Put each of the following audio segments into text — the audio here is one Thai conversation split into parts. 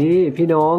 ดีพี่น้อง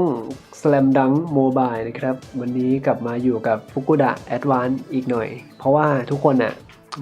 Slam Dunk Mobile นะครับ วันนี้กลับมาอยู่กับฟุกุดะ Advance อีกหน่อย เพราะว่าทุกคนอะ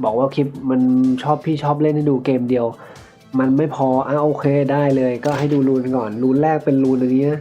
บอกว่าคลิปมันชอบพี่ชอบเล่นให้ดูเกมเดียว มันไม่พออะโอเคได้เลยก็ให้ดูรูนก่อน รูนแรกเป็นรูนอันนี้นะ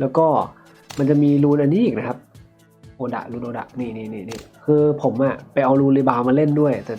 แล้วก็มันจะมีรูนอันนี้อีกนะครับโอดะรูนโอดะนี่นี่นี่นี่คือผมอะไปเอารูนรีบาวมาเล่นด้วย แต่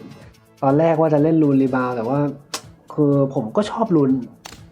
ตอนแรกว่าจะเล่นรูนรีบาวแต่ว่า คือผมก็ชอบรูน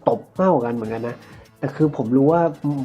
ตบมากกว่ากันเหมือนกันนะ แต่คือผมรู้ว่า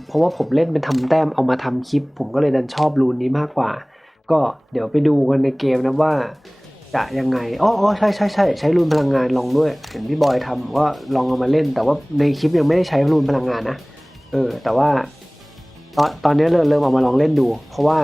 เพราะว่าผมเล่นเป็นทำแต้มเอามาทำคลิป ผมก็เลยดันชอบรูนนี้มากกว่า ก็เดี๋ยวไปดูกันในเกมนะว่า จะยังไงอ๋อใช่ใช่ใช่ใช้รูนพลังงานลองด้วย เห็นพี่บอยทำว่าลองเอามาเล่น แต่ว่าในคลิปยังไม่ได้ใช้รูนพลังงานนะเออแต่ว่าตอนตอนนี้เริ่มเริ่มเอามาลองเล่นดู เพราะว่า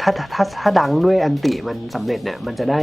ถ้าถ้าถ้าดังด้วยอันติมันสำเร็จเนี่ยมันจะได้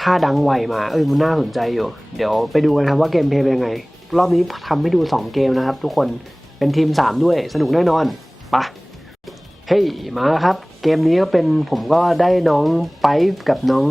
ท่าดังไวมาเอ้ยมันน่าสนใจอยู่ เดี๋ยวไปดูกันครับว่าเกมเพลย์เป็นยังไง รอบนี้ทำให้ดู2เกมนะครับ ทุกคนเป็นทีม 3 ด้วยสนุกแน่นอนไปะเฮ้ยมาครับ เกมนี้ก็เป็นผมก็ได้น้องไปกับน้อง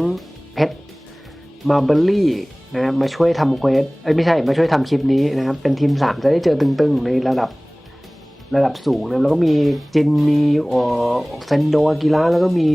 เพชรมาเบลลี่นะครับมาช่วยทำเควสเอ้ยไม่ใช่มาช่วยทำคลิปนี้นะครับ เป็นทีม 3 จะได้เจอตึงๆ ในระดับระดับสูงนะแล้วก็มีจินมีโอเซนโดอากิระแล้วก็มี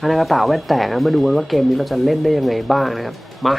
ฮานากาตะแว่นแตกนะมาดูกันว่าเกมนี้เราจะเล่นได้ยังไงบ้างนะครับ มา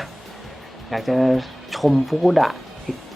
อยากจะชมฟุกุดะ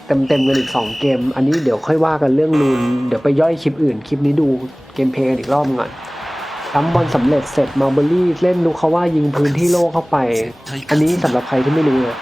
เต็มๆกันอีก2เกม อันนี้เดี๋ยวค่อยว่ากันเรื่องรูน เดี๋ยวไปย่อยคลิปอื่น คลิปนี้ดูเกมเพลย์กันอีกรอบหน่อนทำบอลสำเร็จเสร็จมาเบอรี่เล่นลูกเขาว่ายิงพื้นที่โล่เข้าไป อันนี้สำหรับใครที่ไม่รู้นะ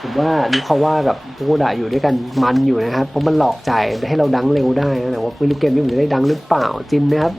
ผมว่าลูกเขาว่ากับฟุกุดะอยู่ด้วยกันมันอยู่นะครับ เพราะมันหลอกจ่ายให้เราดังเร็วได้นะแต่ว่าไม่รู้เกมนี้ผมจะได้ดังหรือเปล่าจินนะครับ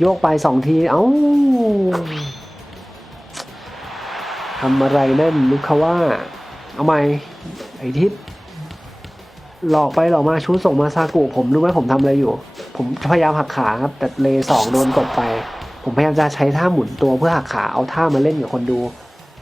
โยกไปสองที เอ้าทำอะไรนั่นลูกเขาว่า เอาไหมไอทิศ หลอกไปหลอกมาชุดส่งมาซากุผมรู้ไหมผมทำอะไรอยู่ ผมพยายามหักขาครับแต่เลสองโดนกดไป ผมพยายามจะใช้ท่าหมุนตัวเพื่อหักขาเอาท่ามาเล่นกับคนดู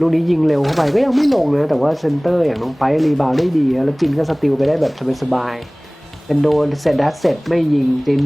ลูกนี้ยิงเร็วเข้าไปก็ยังไม่ลงนะแต่ว่าเซนเตอร์อย่างน้องไปรีบาวด์ได้ดี แล้วจินก็สติลไปได้แบบสบายๆเป็นโดนเสร็จดัดเสร็จไม่ยิงจิน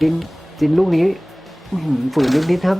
จินจินลูกนี้อื้อหือฝืนนิดๆครับ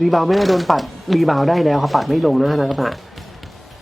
รีบาวด์ไม่ได้โดนปัดรีบาวด์ได้แล้วครับปัดไม่ลงนะนะกระตะ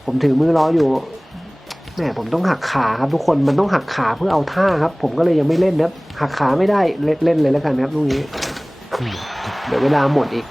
ผมถือมือล้ออยู่ แหมผมต้องหักขาครับทุกคนมันต้องหักขาเพื่อเอาท่าครับ ผมก็เลยยังไม่เล่นนะหักขาไม่ได้เล่นเลยแล้วกันนะครับลูกนี้เดี๋ยวเวลาหมดอีก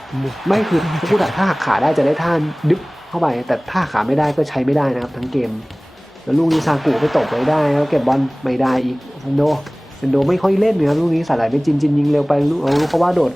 ไม่คือพูดถ้าหักขาได้จะได้ท่าดึบเข้าไป แต่ถ้าขาไม่ได้ก็ใช้ไม่ได้นะครับ ทั้งเกม แล้วลูกนี้ซากุไปตกไว้ได้แล้วเก็บบอลไม่ได้อีกเซนโดเซนโดไม่ค่อยเล่นนะครับลูกนี้สาหร่ายไปจินจินยิงเร็วไปลูกเอาลูกเขาว่าโดด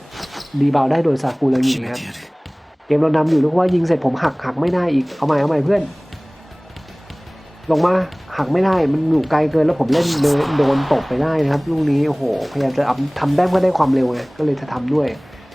ดีบาวได้โดยซากุแล้วยิงนะครับเกมเรานำอยู่ลูกว่ายิงเสร็จผมหักหักไม่ได้อีกเอาใหม่เอาใหม่เพื่อน ลงมาหักไม่ได้มันอยู่ไกลเกินแล้วผมเล่นโดนโดนตกไปได้นะครับลูกนี้โอ้โหพยายามจะเอาทำแต้มก็ได้ความเร็วไงก็เลยจะทำด้วย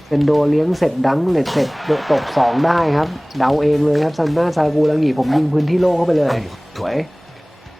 เป็นโดเลี้ยงเสร็จดังเล็ดเสร็จตกสองได้ครับเดาเองเลยครับซันน่าซากูลังหีผมยิงพื้นที่โล่งเข้าไปเลยสวย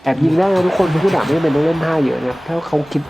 แอบยิงได้นะทุกคนผู้ด่าไม่เป็นต้องเล่นท่าเยอะนะครับถ้าเขาคิด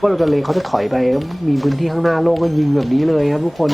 ว่าเราจะเลงเขาจะถอยไปแล้วมีพื้นที่ข้างหน้าโล่งก็ยิงแบบนี้เลยครับทุกคน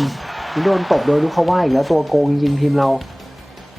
โดนตบโดยลูกเขาว่าอีกแล้วตัวโกงยิงทีมเรา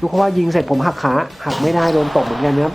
ลูกเขาว่ายิงเสร็จผมหักขาหักไม่ได้โดนตบเหมือนกันนะครับ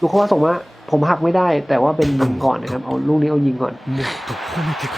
ลูกเขาว่าส่งมาผมหักไม่ได้ แต่ว่าเป็นยิงก่อนนะครับ เอาลูกนี้เอายิงก่อน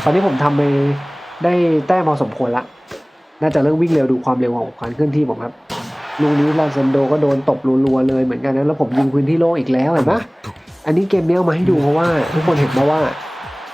ตอนนี้ผมทำไปได้แต้มพอสมควรละ น่าจะเริ่มวิ่งเร็วดูความเร็วของการเคลื่อนที่ผมครับ ลูกนี้ลาเซนโดก็โดนตบรัวๆเลยเหมือนกันนะ แล้วผมยิงพื้นที่โล่งอีกแล้วเห็นปะอันนี้เกมนี้เอามาให้ดูเพราะว่า ทุกคนเห็นมาว่า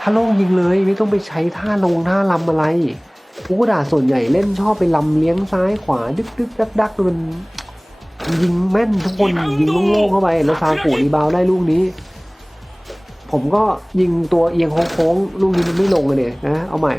ถ้าโล่งยิงเลยไม่ต้องไปใช้ท่าลงท่าลำอะไรผู้ด่าส่วนใหญ่เล่นชอบไปลำเลี้ยงซ้ายขวาดึกดึกดักดักมัน ยิงแม่นทุกคนยิงโล่งๆเข้าไป แล้วซากุรีบาวได้ลูกนี้ ผมก็ยิงตัวเอียงโค้งๆลูกนี้มันไม่ลงเลยเนี่ยนะเอาใหม่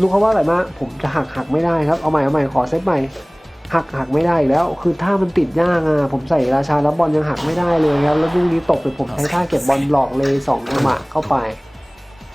รู้เขาว่าอะไรมาผมจะหักหักไม่ได้ครับเอาใหม่เอาใหม่ขอเซตใหม่หักหักไม่ได้อีกแล้ว คือถ้ามันติดยากอะผมใส่ราชาแล้วบอลยังหักไม่ได้เลยครับ แล้วลูกนี้ตกไปผมใช้ท่าเก็บบอลหลอกเลยสองจังหวะเข้าไป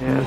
นะ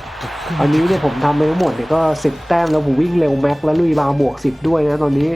อันนี้เนี่ยผมทำไปทั้งหมดเนี่ยก็สิบแต้มแล้วผมวิ่งเร็วแม็กแล้วลุยบาบวกสิบด้วยนะตอนนี้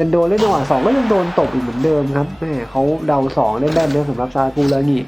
ยังโดนเล่นจังหวะสองก็ยังโดนตกอีกเหมือนเดิมครับแม่เขาเดาสองได้แม่นนะสำหรับซากูแล้วนี่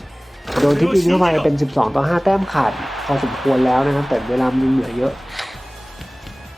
โดนทิปอินเข้าไปเป็น 12 ต่อ 5 แต้มขาดพอสมควรแล้วนะครับแต่เวลามันยังเหลือเยอะ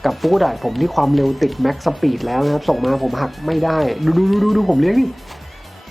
กับฟูดอะผมที่ความเร็วติดแม็กสปีดแล้วนะครับ ส่งมาผมหักไม่ได้ ดูดูดูดูดูผมเลี้ยงนี่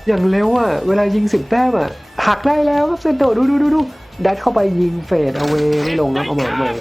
อย่างเร็วอะ เวลายิง 10 แต้มอะ หักได้แล้วครับเซนโตดูดูดูดูแดดเข้าไปยิงเฟดเอาเวไม่ลงนะเอาใหม่เอาใหม่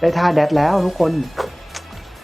ได้ท่าแดดแล้วทุกคน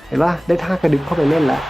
เห็นปะได้ท่ากระดึบเข้าไปเล่นแล้ว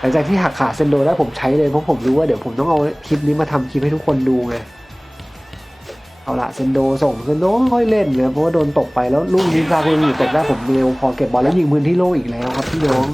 หลังจากที่หักขาเซนโดได้ผมใช้เลยเพราะผมรู้ว่าเดี๋ยวผมต้องเอาคลิปนี้มาทำคลิปให้ทุกคนดูไงเอาละเซนโดส่งเซนโดไม่ค่อยเล่นนะเพราะว่าโดนตกไปแล้วลูกนี้ซากุระอยู่ตกได้ผมเร็วพอเก็บบอลแล้วยิงพื้นที่โล่งอีกแล้วครับพี่น้อง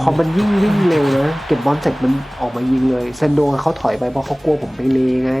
พอมันยิ่งวิ่งเร็วนะเก็บบอลเสร็จมันออกมายิงเลยเซนโดเขาถอยไปเพราะเขากลัวผมไปเลไง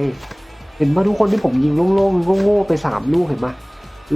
เห็นป่ะทุกคนที่ผมยิงโล่งๆโง่ๆไปสามลูกเห็นป่ะ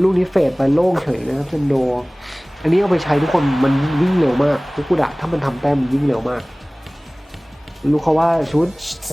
ลูกนี้เฟดไปโล่งเฉยนะครับเซนโด อันนี้เอาไปใช้ทุกคนมันวิ่งเร็วมากทุกกุดะถ้ามันทำแต้มวิ่งเร็วมาก รู้เขาว่าชุด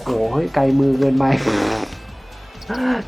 โอ้ยไกลมือเกินไป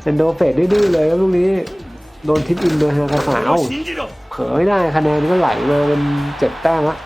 เซนโดเฟดดื้อเลยครับลูกนี้ โดนทิปอินโดยฮากาสาวเผลอไม่ได้คะแนนก็ไหลมาเป็นเจ็ดแต้มละ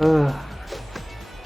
เออ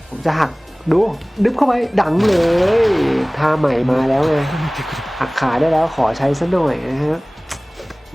ผมจะหักดู ดึบเข้าไปดังเลยท่าใหม่มาแล้วไงหักขาได้แล้วขอใช้ซะหน่อยนะฮะ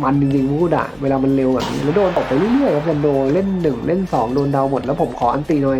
มันจริงๆพูดอะเวลามันเร็วแบบนี้แล้วโดนตกไปเรื่อยๆครับซนโดเล่นหนึ่งเล่นสองโดนดาวหมดแล้วผมขออันตีหน่อย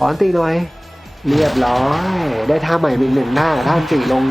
ขออันตีหน่อย เรียบร้อย ได้ท่าใหม่เป็นหนึ่งหน้าท่าอันตีลง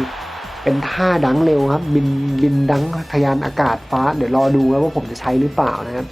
เป็นท่าดังเร็วครับ บินบินดังทยานอากาศฟ้า เดี๋ยวรอดูครับว่าผมจะใช้หรือเปล่านะครับ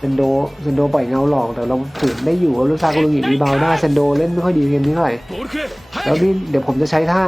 ซนโดซนโดปล่อยเงาหลอกแต่เราถือได้อยู่แล้วลูซากุลุงิรีบาวได้ซนโดเล่นไม่ค่อยดีเกมนี้เท่าไหร่แล้วนี่เดี๋ยวผมจะใช้ท่า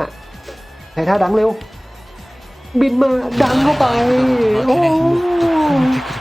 ใช้ท่าดังเร็ว บินมาดังเข้าไป โอ้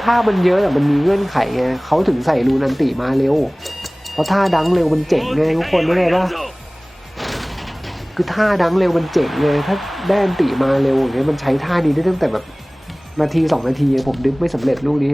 ท่ามันเยอะแต่มันมีเงื่อนไขไงเขาถึงใส่รูนันติมาเร็ว เพราะท่าดังเร็วมันเจ๋งไงทุกคนไม่ได้ปะคือท่าดังเร็วมันเจ๋งไงถ้าได้อันติมาเร็วอย่างเงี้ยมันใช้ท่านี้ได้ตั้งแต่แบบนาทีสองนาทีผมดึบไม่สำเร็จลูกนี้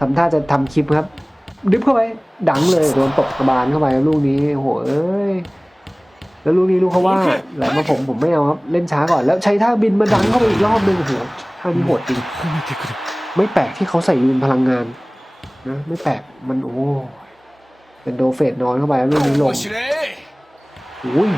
ทำท่าจะทำคลิปครับ ดึบเข้าไปดังเลยโดนตบกระบาลเข้าไปลูกนี้โอ้โหเอ้ย แล้วลูกนี้ลูกเขาว่าหลังมาผมผมไม่เอาครับ เล่นช้าก่อนแล้วใช้ท่าบินมาดังเข้าไปอีกรอบหนึ่งโหท่านี้โหดจริง ไม่แปลกที่เขาใส่ยืนพลังงานนะไม่แปลกมันโอ้เป็นโดเฟตนอนเข้าไปแล้วลูกนี้ลงอ้ย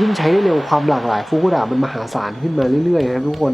ยิ่งใช้ได้เร็วความหลากหลายฟูกุดะมันมหาศาลขึ้นมาเรื่อยๆนะทุกคน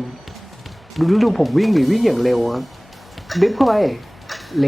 ดูดูผมวิ่งหรือวิ่งอย่างเร็วครับดึ๊บเข้าไปเล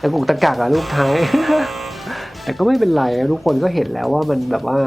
ตะกุกตะกักอะลูกท้าย แต่ก็ไม่เป็นไรนะทุกคนก็เห็นแล้วว่ามันแบบว่า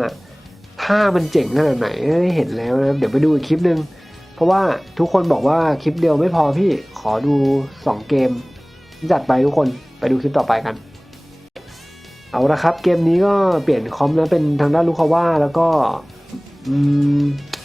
ถ้ามันเจ๋งขนาดไหนได้เห็นแล้วนะเดี๋ยวไปดูอีกคลิปหนึ่งเพราะว่าทุกคนบอกว่าคลิปเดียวไม่พอพี่ขอดูสองเกม จัดไปทุกคนไปดูคลิปต่อไปกัน เอาละครับ เกมนี้ก็เปลี่ยนคอมนะเป็นทางด้านลูกคาว่าแล้วก็อืม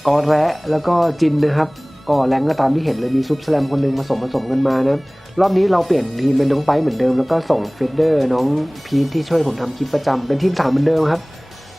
กอแระแล้วก็จินนะครับ ก็แรงก็ตามที่เห็นเลยมีซุปแสลมคนหนึ่งผสมผสมกันมานะ รอบนี้เราเปลี่ยนทีมเป็นน้องไปเหมือนเดิมแล้วก็ส่งเฟเดอร์น้องพีทที่ช่วยผมทำคลิปประจำเป็นทีมสามเหมือนเดิมครับ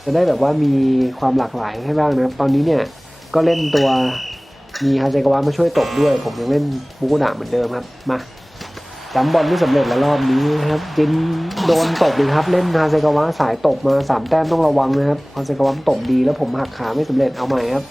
จะได้แบบว่ามีความหลากหลายให้บ้างนะครับ ตอนนี้เนี่ยก็เล่นตัวมีฮาเซกาวะมาช่วยตบด้วย ผมยังเล่นบุกุดะเหมือนเดิมครับมาจำบอลไม่สำเร็จแล้วรอบนี้นะครับจินโดนตบดีครับ เล่นฮาเซกาวะสายตบมาสามแต้มต้องระวังนะครับฮาเซกาวะตบดีแล้วผมหักขาไม่สำเร็จเอาใหม่ครับ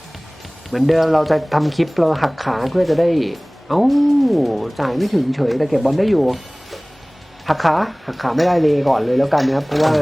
เหมือนเดิมเราจะทำคลิปเราหักขาเพื่อจะได้ เอ้าจ่ายไม่ถึงเฉยแต่เก็บบอลได้อยู่ หักขาหักขาไม่ได้เลยก่อนเลยแล้วกันนะครับ เพราะว่า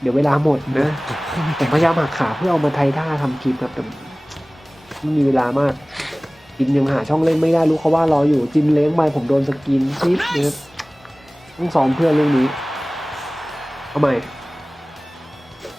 เดี๋ยวเวลาหมดนะผมพยายามหักขาเพื่อเอามาไทยท่าทำคลิปครับแต่ไม่มีเวลามากจินยังหาช่องเล่นไม่ได้รู้เขาว่ารออยู่จินเลี้ยงไปผมโดนสกินซิปเนี่ยต้องสอนเพื่อนเรื่องนี้เอาใหม่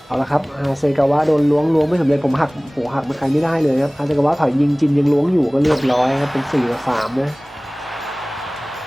เอาละครับฮาเซกาวะโดนล้วงล้วงไม่สำเร็จผมหักโหหักมาใครไม่ได้เลยครับฮาเซกาวะถอยยิงจินยังล้วงอยู่ก็เรียบร้อยครับเป็นสี่ต่อสามนะ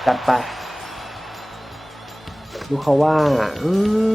จัดไปดูเขาว่าเอ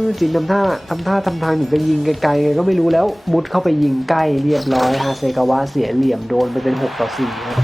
อจินทำท่าทำท่าทำทางถึงจะยิงไกลๆก็ไม่รู้แล้วมุดเข้าไปยิงใกล้เรียบร้อยฮาเซกาวะเสียเหลี่ยมโดนไปเป็นหกต่อสี่ครับ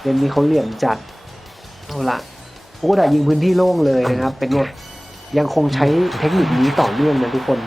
เกมนี้เขาเหลี่ยมจัดเอาละโอ้ดายิงพื้นที่โล่งเลยนะครับ เป็นไงยังคงใช้เทคนิคนี้ต่อเนื่องนะทุกคน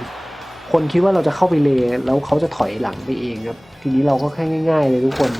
คนคิดว่าเราจะเข้าไปเลแล้วเขาจะถอยหลังไปเองครับ ทีนี้เราก็แค่ง่าย ๆ เลยทุกคน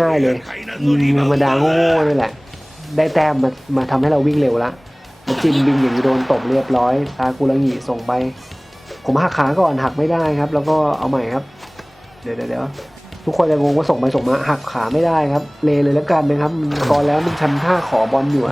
ง่าย ๆ เลยยิงธรรมดาโง่ๆนี่แหละ ได้แต้มมามาทำให้เราวิ่งเร็วละมาจิ้มบินอย่างนี้โดนตบเรียบร้อยตากุระงีส่งไป ผมหักขาก่อนหักไม่ได้ครับ แล้วก็เอาใหม่ครับ เดี๋ยวเดี๋ยว ทุกคนเลยงงว่าส่งไปส่งมาหักขาไม่ได้ครับ เลเลยแล้วกันนะครับก่อนแล้วมันชันท่าขอบอลอยู่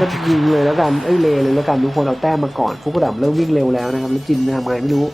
มันยิงเลยแล้วกันเอ้ยเลเลยแล้วกันทุกคนเราแต้มมาก่อนฟุกุดัมเริ่มวิ่งเร็วแล้วนะครับแล้วจินทำไงไม่รู้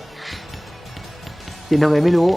จินทำไงไม่รู้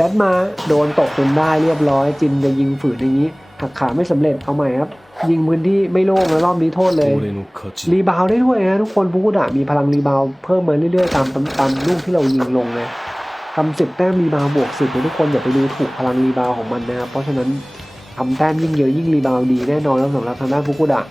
ดัดมาโดนตกจนได้เรียบร้อย จินจะยิงฝืนอย่างนี้หักขาไม่สำเร็จเอาใหม่ครับ ยิงพื้นที่ไม่โล่งแล้วรอบนี้โทษเลย รีบาวได้ด้วยนะทุกคนฟุกุดับมีพลังรีบาวเพิ่มมาเรื่อยๆตามตามลูกที่เรายิงลงเลย ทำสิบแต้มรีบาวบวกสิบทุกคนอย่าไปดูถูกพลังรีบาวของมันนะครับเพราะฉะนั้นทำแต้มยิ่งเยอะยิ่งรีบาวดีแน่นอนแล้วสำหรับทางด้านฟุกุดะ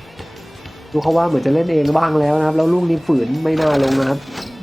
ดูเขาว่าเหมือนจะเล่นเองบ้างแล้วนะครับ แล้วลูกนี้ฝืนไม่น่าลงนะครับ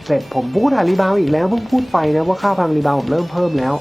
เสร็จผมพูดะรีบาวอีกแล้วเพิ่งพูดไปนะว่าค่าพลังรีบาวผมเริ่มเพิ่มแล้ว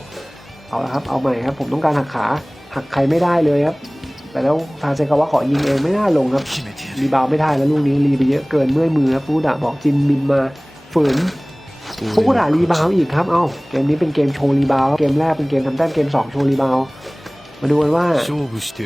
เอาละครับ เอาใหม่ครับ ผมต้องการหักขาหักใครไม่ได้เลยครับ แต่แล้วทางเซกาวะขอยิงเองไม่น่าลงครับรีบาวไม่ได้แล้วลูกนี้รีไปเยอะเกินเมื่อยมือครับฟูดะบอกจินบินมาฝืน สู้ด่ารีบาวอีกครับ เอาเกมนี้เป็นเกมโชว์รีบาวเกมแรกเป็นเกมทำแต้มเกม2โชว์รีบาวมาดูกันว่า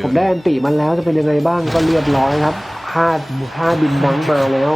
ผมได้อันติมันแล้วจะเป็นยังไงบ้างก็เรียบร้อยครับค่าค่าบินดังมาแล้ว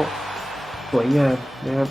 สวยงามนะครับ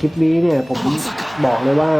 คลิปนี้เนี่ยผมบอกเลยว่า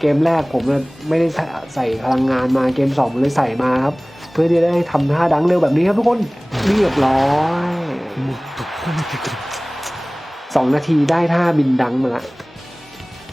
เกมแรกผมไม่ได้ใส่พลังงานมาเกมสองผมเลยใส่มาครับ เพื่อที่ได้ทำท่าดังเร็วแบบนี้ครับทุกคนเรียบร้อยสองนาทีได้ท่าบินดังมาละ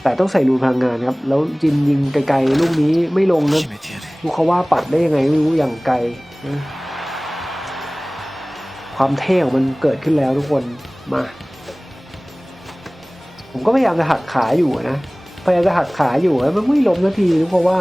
แต่ต้องใส่รูพลังงานครับ แล้วจินยิงไกลๆลูกนี้ไม่ลงนะลูกเขาว่าปัดได้ยังไงไม่รู้อย่างไกล ความเท่ของมันเกิดขึ้นแล้วทุกคนมา ผมก็พยายามจะหักขาอยู่นะพยายามจะหักขาอยู่แล้วมันไม่ล้มนาทีเพราะว่า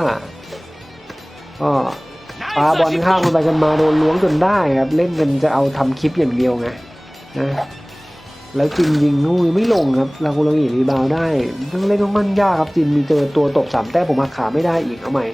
ก็ปาบอลข้ามกันไปกันมาโดนล้วงจนได้ครับ เล่นกันจะเอาทำคลิปอย่างเดียวไงนะ แล้วจินยิงนู่นไม่ลงครับลากูลังอีรีบาวได้ต้องเล่นต้องมั่นยากครับจินมีเจอตัวตบสามแต้มผมหักขาไม่ได้อีกเอาใหม่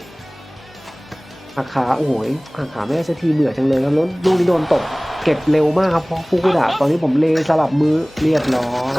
หักขาโอ้โหหักขาไม่ได้สักทีเบื่อจังเลยครับแล้วลูกนี้โดนตบเก็บเร็วมากครับเพราะฟุกุดะตอนนี้ผมเลสลับมือเรียบร้อย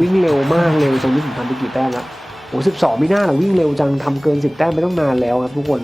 วิ่งเร็วมากเลยตรงนี้ผมทำไปกี่แต้มละโอ้สิบสองไม่น่าหรอวิ่งเร็วจังทำเกินสิบแต้มไปต้องนานแล้วครับทุกคน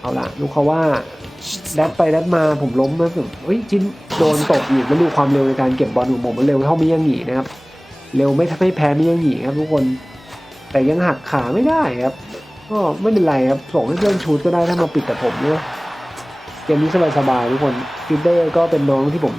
เอาล่ะลูกเขาว่า ดัดไปดัดมาผมล้มแล้วสึกเฮ้ยจิ้นโดนตกอีกแล้วดูความเร็วในการเก็บบอลของผมมันเร็วเท่ามิยังหงีนะครับ เร็วไม่ทำให้แพ้มิยังหงีครับทุกคน แต่ยังหักขาไม่ได้ครับ ก็ไม่เป็นไรครับส่งให้เพื่อนชูตก็ได้ถ้ามาปิดแต่ผมเนี่ยเกมนี้สบายๆทุกคนฟิลเตอร์ก็เป็นน้องที่ผม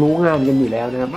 รู้งานกันอยู่แล้วนะครับ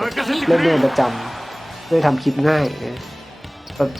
เล่นเล่นประจำด้วยทำคลิปง่ายนะ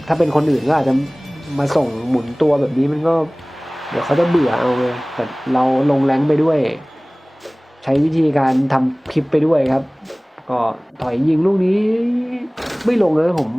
ถ้าเป็นคนอื่นก็อาจจะมาส่งหมุนตัวแบบนี้มันก็ เดี๋ยวเขาจะเบื่อเอาเลยแต่เราลงแรงไปด้วย ใช้วิธีการทำคลิปไปด้วยครับ ก็ถอยยิงลูกนี้ ไม่ลงเลยผม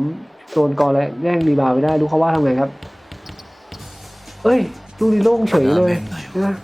โดนกอแล้วแย่งรีบาวไม่ได้รู้เขาว่าทำไงครับ เอ้ยลูกนี้โล่งเฉยเลยนะ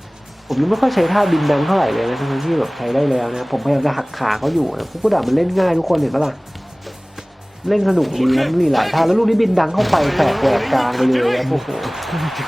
ผมยังไม่ค่อยใช้ท่าบินดังเท่าไหร่เลยนะทั้งที่แบบใช้ได้แล้วนะผมพยายามจะหักขาเขาอยู่นะผู้ด่ามันเล่นง่ายทุกคนเห็นปะล่ะเล่นสนุกดีนะมีหลายท่าแล้วลูกนี้บินดังเข้าไปแฝกแหวกกลางไปเลยนะโอ้โห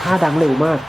ท่าดังเร็วมาก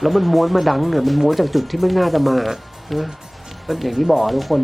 แล้วมันม้วนมาดังเนี่ยมันม้วนจากจุดที่ไม่น่าจะมานะมันอย่างที่บอกทุกคน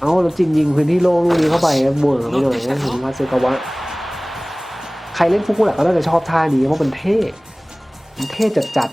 เอาเราจริงยิงพื้นที่โล่งลูกนี้เข้าไปเบื่อไปหน่อยนะถึงมาเซกาวะใครเล่นฟุกุระก็น่าจะชอบท่านี้เพราะมันเท่มันเท่จัดจัด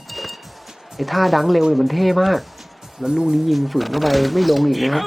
ไอ้ท่าดังเร็วเนี่ยมันเท่มาก แล้วลูกนี้ยิงฝืนเข้าไปไม่ลงอีกนะครับ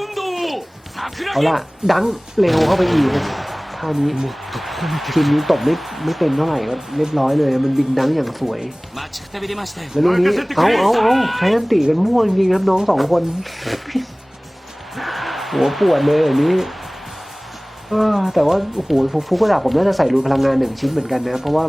เอาละดังเร็วเข้าไปอีก ท่านี้ทีมนี้ตบไม่ไม่เป็นเท่าไหร่ก็เรียบร้อยเลย มันบินดังอย่างสวย แล้วลูกนี้ เอาเอาเอาใช้นติกันมั่วจริงครับน้องสองคน หัวปวดเลยแบบนี้แต่ว่าโอ้โหฟุกุดาผมน่าจะใส่รูพลังงานหนึ่งชิ้นเหมือนกันนะ เพราะว่า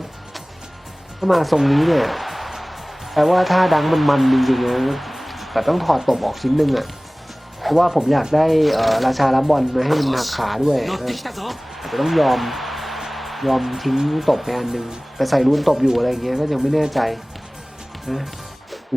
ถ้ามาทรงนี้เนี่ยแปลว่าถ้าดังมันมันจริงๆนะแต่ต้องถอดตบออกชิ้นหนึ่งอะ่ะ เพราะว่าผมอยากได้ราชารับบอลมาให้มันหักขาด้วยจะต้องยอมยอมทิ้งตบไปอันหนึ่งไปใส่รูนตบอยู่อะไรเงี้ยก็ยังไม่แน่ใจนะ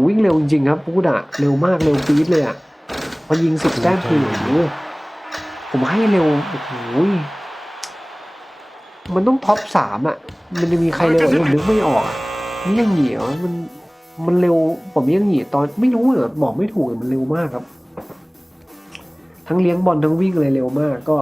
วิ่งเร็วจริงครับปูดอะเร็วมากเร็วปี๊ดเลยอะพอยิงสุดแต้มคือโอ้โหผมให้เร็วโอ้โหมันต้องท็อปสามอะมันจะมีใครเร็วกว่าผมนึกไม่ออกนี่ยังเหนียวมันมันเร็วผมยังหนีตอนไม่รู้เหรอบอกไม่ถูกมันเร็วมากครับ ทั้งเลี้ยงบอลทั้งวิ่งเลยเร็วมาก ก็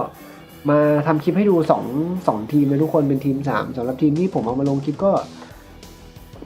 มาทำคลิปให้ดูสองสองทีมนะทุกคนเป็นทีมสามสำหรับทีมที่ผมเอามาลงคลิปก็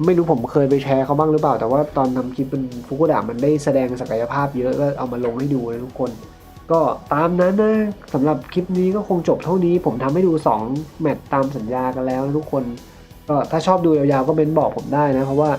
ไม่รู้ผมเคยไปแชร์เขาบ้างหรือเปล่า แต่ว่าตอนทำคลิปเป็นฟุกุดะมันได้แสดงศักยภาพเยอะก็เอามาลงให้ดูนะทุกคน ก็ตามนั้นนะสำหรับคลิปนี้ก็คงจบเท่านี้ ผมทำให้ดู 2 แมตช์ตามสัญญากันแล้วทุกคนก็ถ้าชอบดูยาวๆก็เม้นบอกผมได้นะ เพราะว่า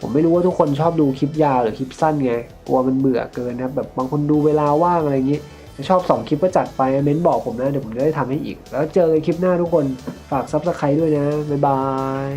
ผมไม่รู้ว่าทุกคนชอบดูคลิปยาวหรือคลิปสั้นไงกลัวมันเบื่อเกินนะครับแบบบางคนดูเวลาว่างอะไรอย่างนี้ ชอบสองคลิปก็จัดไปเม้นบอกผมนะ เดี๋ยวผมจะได้ทำให้อีก แล้วเจอกันคลิปหน้าทุกคน ฝากซับสไครต์ด้วยนะ บ๊ายบาย